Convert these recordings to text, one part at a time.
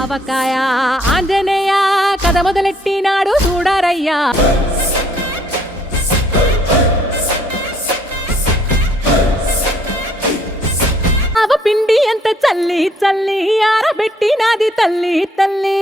ఆవకాయ ఆంజనేయ కథ మొదలెట్టినాడు చూడారయ్యా. పిండి ఎంత చల్లి చల్లి ఆరబెట్టినాది తల్లి తల్లి.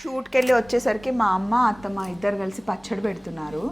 షూట్కి వెళ్ళి వచ్చేసరికి మా అమ్మ అత్తమ్మ ఇద్దరు కలిసి పచ్చడి పెడుతున్నారు.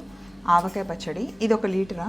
ఆవకాయ పచ్చడి. ఇది ఒక లీటరా?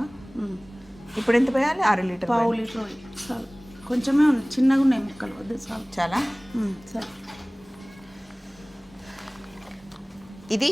ఇప్పుడు ఎంత పోయాలి? అర లీటర్ పావు. లీటర్. చాలు. కొంచెమే ఉన్నాయి చిన్నగా ఉన్నాయి ముక్కలు. వద్దు చాలు. చాలా? సరే ఇది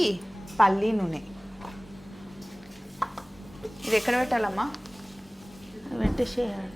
పల్లి నూనె. ఇది ఎక్కడ పెట్టాలమ్మా? పెట్టేసేయాలి.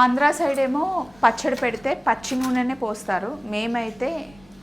ఆంధ్ర సైడ్ ఏమో పచ్చడి పెడితే పచ్చి నూనెనే పోస్తారు. మేమైతే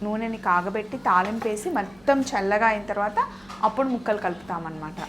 నూనెని కాగబెట్టి తాలింపు వేసి మొత్తం చల్లగా అయిన తర్వాత అప్పుడు ముక్కలు కలుపుతామన్నమాట.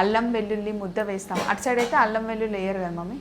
అల్లం వెల్లుల్లి ముద్ద వేస్తాం. అటు సైడ్ అయితే అల్లం వెల్లుల్లి వేయరు కదా మమ్మీ?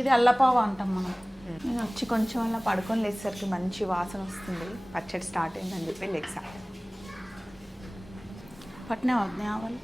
ఇది అల్లపావ అంటాం మనం. నేను వచ్చి కొంచెం అలా పడుకొని లేచేసరికి మంచి వాసన వస్తుంది. పచ్చడి స్టార్ట్ అయిందని చెప్పి లేచా. పట్నే ఆవాలి?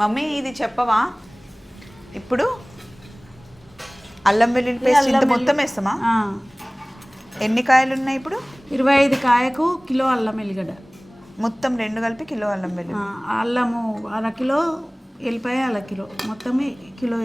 మమ్మీ ఇది చెప్పవా? ఇప్పుడు అల్లం వెల్లుల్లి పేస్ట్ ఇంత మొత్తం వేస్తామా? ఎన్ని కాయలు ఉన్నాయి ఇప్పుడు? ఇరవై ఐదు కాయకు కిలో అల్లం ఎల్లిగడ్డ. మొత్తం రెండు కలిపి కిలో అల్లం వెల్లుల్లి. అల్లము అర కిలో ఎల్లిపాయ అర కిలో. మొత్తమే కిలో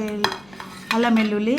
అల్లం వెల్లుల్లి.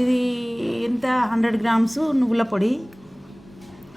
ఇది ఎంత? హండ్రెడ్ గ్రామ్స్ నువ్వుల పొడి.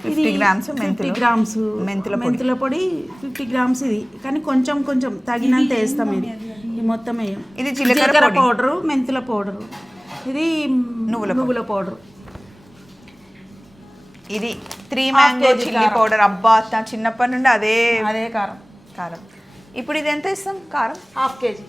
50 గ్రామ్స్ ఫిఫ్టీ మెంతులు. గ్రామ్స్ మెంతుల. మెంతుల పొడి ఫిఫ్టీ గ్రామ్స్ ఇది. కానీ కొంచెం కొంచెం తగినంత వేస్తాం ఇది. ఇది మొత్తం వేయం ఇది జీలకర్ర జీలకర్ర పొడి. పౌడరు మెంతుల పౌడరు. ఇది నువ్వుల నువ్వుల పౌడరు. ఇది త్రీ మ్యాంగో చిల్లీ. పౌడర్. అబ్బా చిన్నప్పటి నుండి అదే అదే కారం. కారం. ఇప్పుడు ఇది ఎంత ఇస్తాం? కారం? Half KG.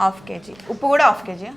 Half KG. ఉప్పు కూడా హాఫ్ కేజీ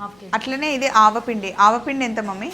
హాఫ్ కేజీ. అట్లనే ఇది ఆవపిండి. ఆవపిండి ఎంత మమ్మీ?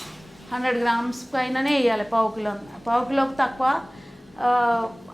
హండ్రెడ్ గ్రామ్స్ పైననే వేయాలి పావు కిలో. పావు కిలోకి తక్కువ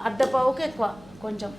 అర్ధ పావుకి ఎక్కువ కొంచెం.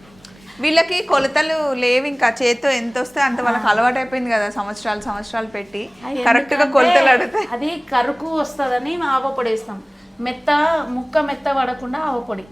వీళ్ళకి కొలతలు లేవు ఇంకా. చేత్తో ఎంత వస్తే అంత వాళ్ళకి అలవాటు అయిపోయింది కదా సంవత్సరాలు సంవత్సరాలు పెట్టి. కరెక్ట్గా కొలతలు అడిగితే. అది కరుకు వస్తుందని ఆవపొడి వేస్తాం. మెత్త ముక్క మెత్త పడకుండా ఆవపొడి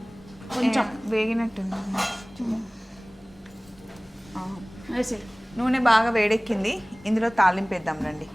కొంచెం. వేగినట్టుంది. వేసి నూనె బాగా వేడెక్కింది. ఇందులో తాలింపు వేద్దాం రండి.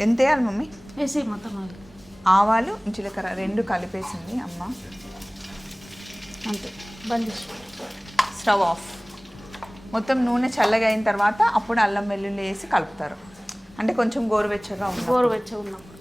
ఎంత వేయాలి మమ్మీ? వేసి మొత్తం. ఆవాలు జీలకర్ర రెండు కలిపేసింది అమ్మ. అంతే. బంద్ స్టవ్ ఆఫ్. మొత్తం నూనె చల్లగా అయిన తర్వాత అప్పుడు అల్లం వెల్లుల్లి వేసి కలుపుతారు. అంటే కొంచెం గోరువెచ్చగా ఉంది గోరువెచ్చగా ఉన్నప్పుడు.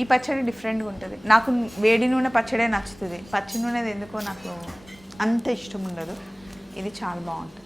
ఈ పచ్చడి డిఫరెంట్గా ఉంటుంది. నాకు వేడి నూనె పచ్చడే నచ్చుతుంది. పచ్చి నూనెది ఎందుకో నాకు అంత ఇష్టం ఉండదు. ఇది చాలా బాగుంటుంది.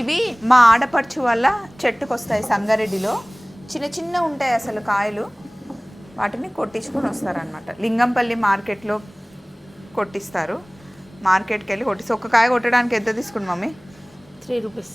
ఇవి మా ఆడపడుచు వల్ల చెట్టుకు వస్తాయి సంగారెడ్డిలో. చిన్న చిన్న ఉంటాయి అసలు కాయలు. వాటిని కొట్టించుకొని వస్తారనమాట లింగంపల్లి మార్కెట్లో కొట్టిస్తారు. మార్కెట్కి వెళ్ళి కొట్టిస్తే ఒక కాయ కొట్టడానికి ఎంత తీసుకుంది మమ్మీ? Three rupees.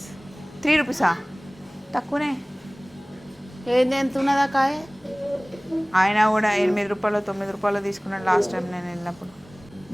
త్రీ రూపీసా? తక్కువనే. ఏంది ఎంత ఉన్నదా కాయ? ఆయన కూడా ఎనిమిది రూపాయలు తొమ్మిది రూపాయలు తీసుకున్నాడు లాస్ట్ టైం నేను వెళ్ళినప్పుడు.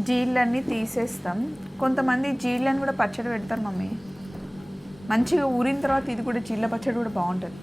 జీళ్ళన్నీ తీసేస్తాం. కొంతమంది జీళ్ళని కూడా పచ్చడి పెడతారు మమ్మీ. మంచిగా ఊరిన తర్వాత ఇది కూడా జీళ్ళ పచ్చడి కూడా బాగుంటుంది?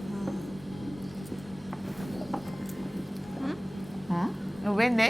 నువ్వేందే?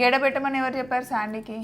గెడ పెట్టమని ఎవరు చెప్పారు శాండీకి?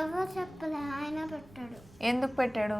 ఎవరు చెప్పలే ఆయన పెట్టాడు. ఎందుకు పెట్టాడు?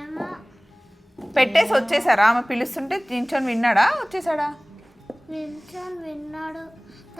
ఏమో. పెట్టేసి వచ్చేసారా? ఆమె పిలుస్తుంటే నించొని విన్నాడా? వచ్చేసాడా? నిల్చొని విన్నాడు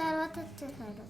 తర్వాత వచ్చేసాడు.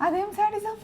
అదేం సాడిజం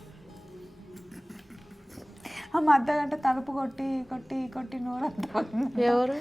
ఆ మధ్య గంట తలుపు కొట్టి కొట్టి కొట్టి నోరంతా ఎవరు?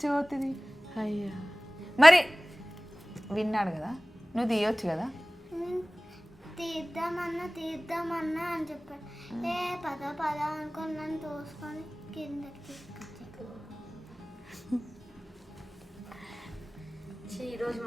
జ్యోతిది. అయ్యా. మరి విన్నాడు కదా? నువ్వు తీయొచ్చు కదా? నేను తీద్దామన్నా తీద్దామన్నా అని చెప్పాడు. ఏ పద పద అనుకొని నన్ను తోసుకొని కిందకి తీసుకొచ్చాడు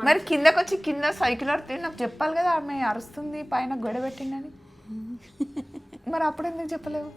మరి కిందకు వచ్చి కింద సైకిల్ ఆడుతుంది నాకు చెప్పాలి కదా ఆమె అరుస్తుంది పైన గొడ పెట్టిండని మరి అప్పుడు ఎందుకు చెప్పలేవు?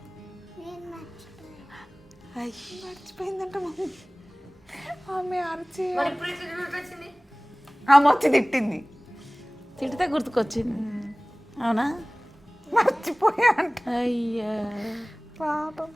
మర్చిపోయిందంట మమ్మీ. ఆమె అరిచి ఆమె వచ్చి తిట్టింది. తిడితే గుర్తుకొచ్చింది. అవునా? మర్చిపోయా అంట. అయ్యా. పాపం.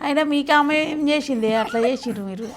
అయినా మీకు ఆమె ఏం చేసింది? అట్లా చేసిండ్రు మీరు.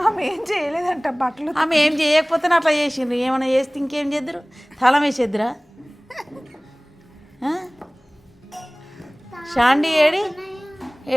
ఆమె ఏం చేయలేదంట బట్టలు ఆమె ఏం చేయకపోతే అట్లా చేసిండ్రు ఏమైనా చేస్తే ఇంకేం చేద్దరు? తలం వేసేద్దురా? షాండి ఏడి?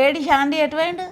ఏడి షాండి ఎటు పోయిండు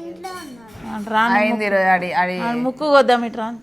ఇంట్లో ఉన్నాడు ఆ, రాను అయింది ఈరోజు అడి అడి ముక్కు కొద్దాం ఇటు రాను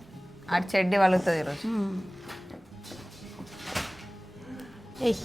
అడి చెడ్డి వలుగుతుంది ఈరోజు. ఏయ్.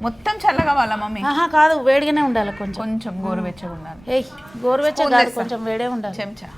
మొత్తం చల్లగా వాళ్ళ మమ్మీ? ఆహా కాదు వేడిగానే ఉండాలి కొంచెం. కొంచెం గోరువెచ్చగా ఉండాలి ఏయ్ గోరువెచ్చ స్పూన్ కాదు. కొంచెం వేడే ఉండాలి. చెంచా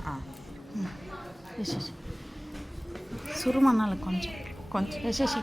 సురుమన్నాలి కొంచెం. కొంచెం. వేసేసి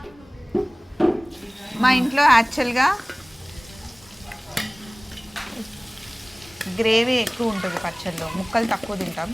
మా ఇంట్లో యాక్చువల్గా గ్రేవీ ఎక్కువ ఉంటుంది పచ్చళ్ళు. ముక్కలు తక్కువ తింటాం.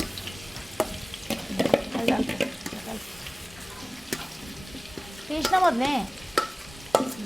తీసినాం వద్దే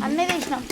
అన్నీ తీసినాం.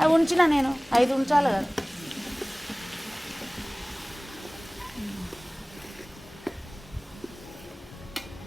అవి ఉంచిన నేను. ఐదు ఉంచాలి కదా.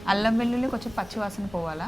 అల్లం వెల్లుల్లి కొంచెం పచ్చి వాసన పోవాలా?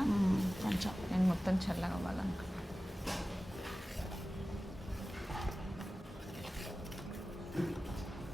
కొంచెం. నేను మొత్తం చల్లగా అవ్వాలనుకో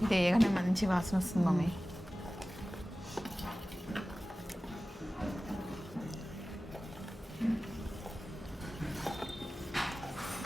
ఇది వేయగానే మంచి వాసన వస్తుంది మమ్మీ.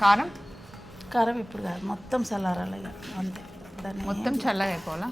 కారం? కారం ఇప్పుడు కాదు. మొత్తం చల్లారాలి అంతే. దాన్ని మొత్తం చల్లగా అయిపోవాలా.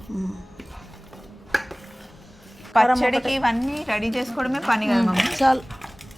పచ్చడికి ఇవన్నీ రెడీ చేసుకోవడమే పని కదా మమ్మీ? చాలు.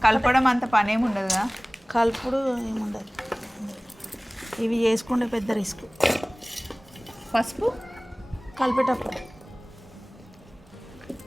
కలపడం అంత పని ఏమి ఉండదు కదా? కలుపుడు ఏముండదు. ఇవి చేసుకుంటే పెద్ద రిస్క్. పసుపు? కలిపేటప్పుడు.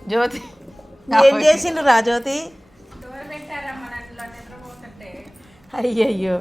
జ్యోతి. ఏం చేసిండు రాజోతి అయ్యయ్యో.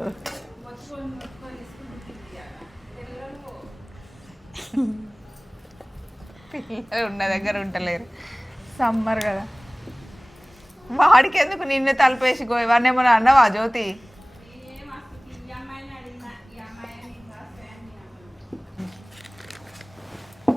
పిల్లలు ఉన్న దగ్గర ఉంటలేరు. సమ్మర్ కదా. వాడికి ఎందుకు నిన్ను తలపేసి గో ఇవన్నీ ఏమన్నా అన్నవా జ్యోతి?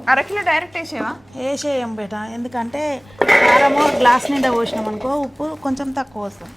అరకిలో డైరెక్ట్ వేసేవా? వేసేయం బేట. ఎందుకంటే కారము గ్లాస్ నిండా పోసినాం అనుకో ఉప్పు కొంచెం తక్కువ వస్తాం.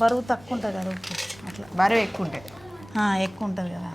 బరువు తక్కువ ఉంటుంది కదా ఉప్పు. అట్లా. బరువు ఎక్కువ ఉంటాయి ఆ, ఎక్కువ ఉంటుంది కదా.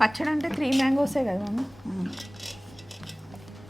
పచ్చడి అంటే త్రీ మ్యాంగోసే కదా మమ్మీ.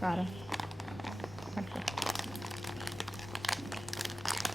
కారం. పట్టుకో.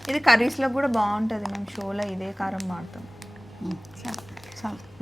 ఇది కర్రీస్లో కూడా బాగుంటుంది. మేము షోలో ఇదే కారం వాడతాం.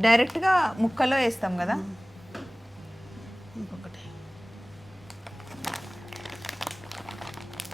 డైరెక్ట్గా ముక్కలో వేస్తాం కదా? ఇంకొకటి.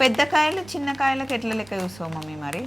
పెద్ద కాయలు చిన్న కాయలకు ఎట్లా లెక్క చూస్తావు మమ్మీ మరి?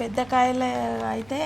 పెద్ద కాయలు అయితే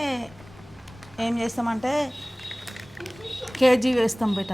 ఏం చేస్తామంటే కేజీ వేస్తాం బేట.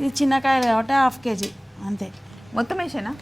ఇది చిన్న కాయలు కాబట్టి హాఫ్ కేజీ అంతే. మొత్తం వేసేనా?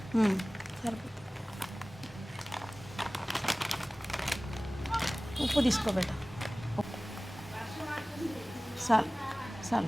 సరిపోతుంది ఉప్పు తీసుకో బేట చాలు చాలు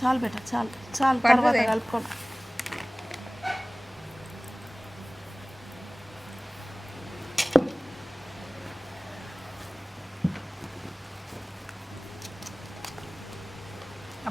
చాలు బేట చాలు చాలు తర్వాత పడుతుంది.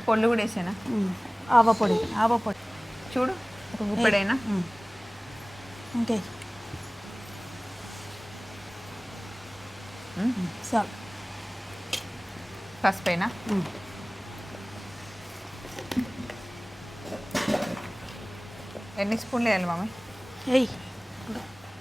పొళ్ళు కూడా వేసేనా? ఆవ పొడి ఆవ పొడి. చూడు ఒక గుప్పెడైనా. ఉమ్. ఇంకే. చాలు. పసుపైనా. ఎన్ని స్పూన్లు వేయాలి మమ్మీ ఎయ్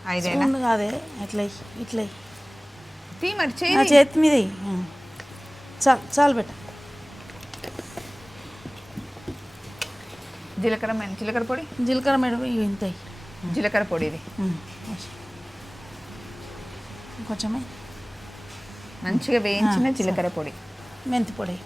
ఐదేనా? కాదే ఇట్లా ఇట్లా. తీ మరి చేతి మీద. చాలు చాలు బేట జీలకర్ర మెన్ జీలకర్ర పొడి జీలకర్ర మేడం ఇవి ఇంత. జీలకర్ర పొడి ఇది ఉమ్. వేసి. కొంచెం ఎయ్. మంచిగా వేయించిన జీలకర్ర పొడి మెంతి పొడి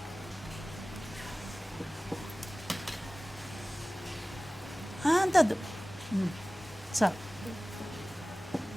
ఆ, అంత వద్దు ఉమ్. చాలు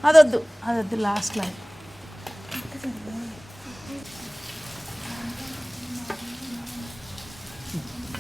అదొద్దు అదొద్దు లాస్ట్లో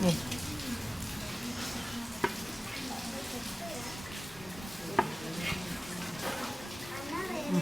ఏ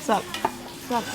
చాలు చాలు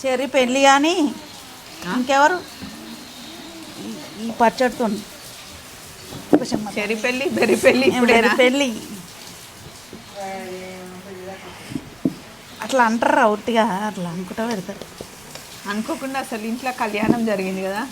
చెర్రీ పెళ్ళి కానీ ఇంకెవరు? ఈ- పచ్చడితో చెరి పెళ్ళి బెరి పెళ్ళి ఇప్పుడేనా? పెళ్ళి? అట్లా అంటారా ఉట్టిగా? అట్లా అనుకుంటా పెడతారు. అనుకోకుండా అసలు ఇంట్లో కళ్యాణం జరిగింది కదా.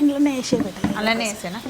ఇంట్లోనే వేసే అలానే వేసానా?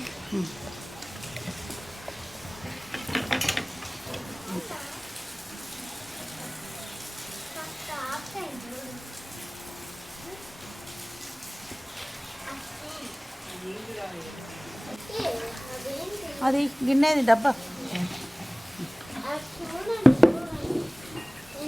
అది గిన్నెది డబ్బా.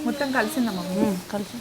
మొత్తం కలిసిందా మమ్మీ ఉమ్, కలిసి.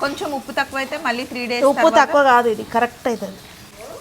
కొంచెం ఉప్పు తక్కువ అయితే మళ్ళీ త్రీ డేస్ ఉప్పు తక్కువ కాదు ఇది కరెక్ట్ అవుతుంది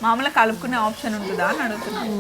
మామూలుగా కలుపుకునే ఆప్షన్ ఉంటుందా అని అడుగుతున్నాను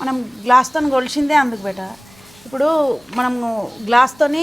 మనం గ్లాస్తో కొలిసిందే అందుకు బెట ఇప్పుడు మనము గ్లాస్తోని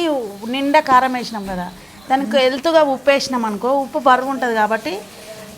నిండా కారం వేసినాం కదా దానికి ఎలుతుగా ఉప్పు వేసినాం అనుకో ఉప్పు బరువు ఉంటుంది కాబట్టి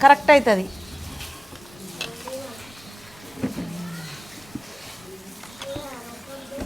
కరెక్ట్ అవుతుంది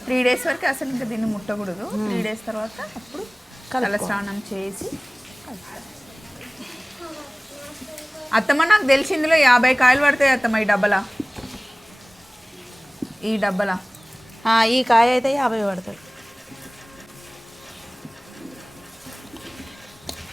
త్రీ డేస్ వరకు అసలు ఇంకా దీన్ని ముట్టకూడదు. త్రీ డేస్ తర్వాత అప్పుడు తల స్నానం చేసి. అత్తమ్మ నాకు తెలిసి ఇందులో యాభై కాయలు పడతాయి అత్తమ్మ ఈ డబ్బలా. ఈ డబ్బలా. ఈ కాయ అయితే యాభై పడుతుంది.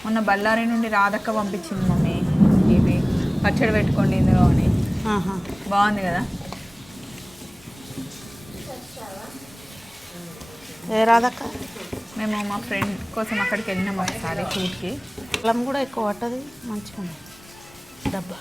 మొన్న బళ్ళారి నుండి రాధక్క పంపించింది మమ్మీ. ఇవి పచ్చడి పెట్టుకోండి ఇందులో అని. బాగుంది కదా? ఏ రాదక్క మేము మా ఫ్రెండ్ కోసం అక్కడికి వెళ్ళినాం ఒకసారి షూట్కి. అల్లం కూడా ఎక్కువ పట్టది మంచిగా ఉంది డబ్బా.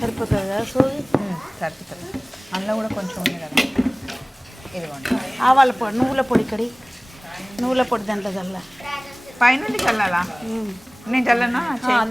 సరిపోతుంది కదా సోది సరిపోతుంది. అందులో కూడా కొంచెం ఉంది కదా. ఆవాల పొడి నువ్వుల పొడి ఇక్కడి. నువ్వుల పొడి దాంట్లో చల్ల. పైనుండి చల్లాలా? నేను చల్లనా?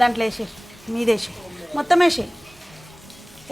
దాంట్లో వేసి మీదేసి. మొత్తం వేసి.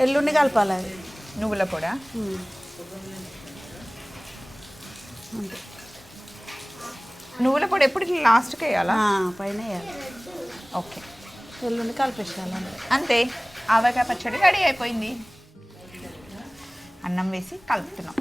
ఎల్లుండి కలపాలి అది? నువ్వుల పొడా. నువ్వుల పొడి ఎప్పుడు లాస్ట్కి వేయాలా? పైన వేయాలి. ఓకే. ఎల్లుండి కలిపేసేయాలి అంతే. ఆవకాయ పచ్చడి రెడీ అయిపోయింది. అన్నం వేసి కలుపుతున్నాం.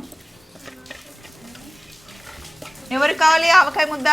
ఎవరికి కావాలి? ఆవకాయ ముద్ద?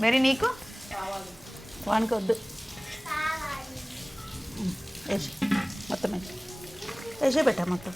మరి నీకు? వానికి వద్దు ఉమ్, వేసి మొత్తం వేసి. వేసే పెట్టా మొత్తం.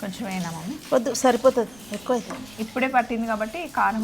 కొంచెం అయినా మమ్మీ? వద్దు సరిపోతుంది. ఎక్కువ ఇప్పుడే పట్టింది కాబట్టి కారం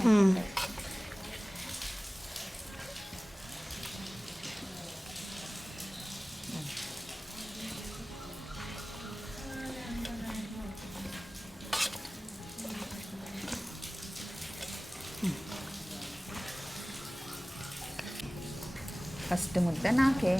ఫస్ట్ ముద్ద నాకే?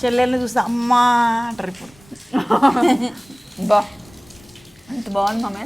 చెల్లెల్ని చూస్తే అమ్మా అంటారు ఇప్పుడు. బా. అంత బాగుంది మమ్మీ